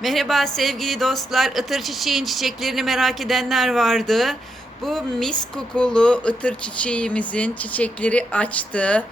Merhaba sevgili dostlar. Itır çiçeğin çiçeklerini merak edenler vardı. Bu mis kokulu ıtır çiçeğimizin çiçekleri açtı.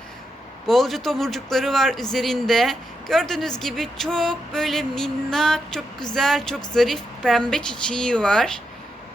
Bolca tomurcukları var üzerinde. Gördüğünüz gibi çok böyle minnak, çok güzel, çok zarif pembe çiçeği var.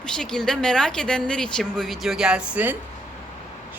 Bu şekilde merak edenler için bu video gelsin.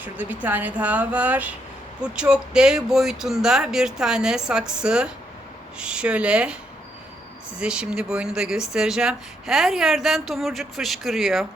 Şurada bir tane daha var. Bu çok dev boyutunda bir tane saksı. Şöyle Size şimdi boyunu da göstereceğim. Her yerden tomurcuk fışkırıyor.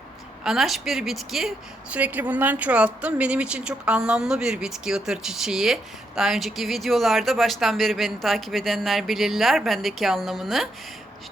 Anaç bir bitki. Sürekli bundan çoğalttım. Benim için çok anlamlı bir bitki ıtır çiçeği. Daha önceki videolarda baştan beri beni takip edenler bilirler bendeki anlamını.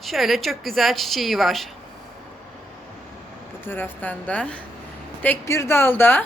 Şöyle çok güzel çiçeği var. Bu taraftan da. Tek bir dalda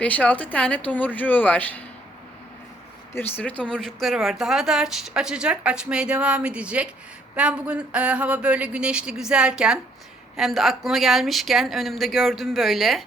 5-6 tane tomurcuğu var. Bir sürü tomurcukları var. Daha da aç- açacak, açmaya devam edecek. Ben bugün e, hava böyle güneşli güzelken hem de aklıma gelmişken önümde gördüm böyle.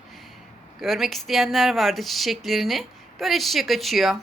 Görmek isteyenler vardı çiçeklerini. Böyle çiçek açıyor.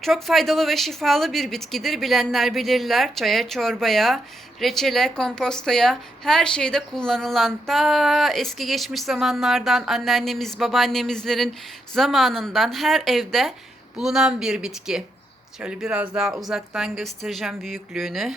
Çok faydalı ve şifalı bir bitkidir. Bilenler bilirler. Çaya, çorbaya, reçele, kompostaya her şeyde kullanılan ta eski geçmiş zamanlardan anneannemiz, babaannemizlerin zamanından her evde bulunan bir bitki. Şöyle biraz daha uzaktan göstereceğim büyüklüğünü.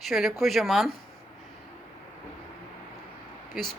Şöyle kocaman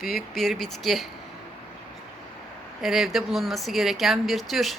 büyük bir bitki. Her evde bulunması gereken bir tür.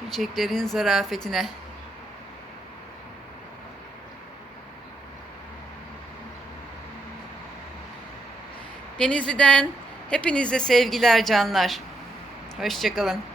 Çiçeklerin zarafetine. Denizli'den hepinize sevgiler canlar. Hoşçakalın.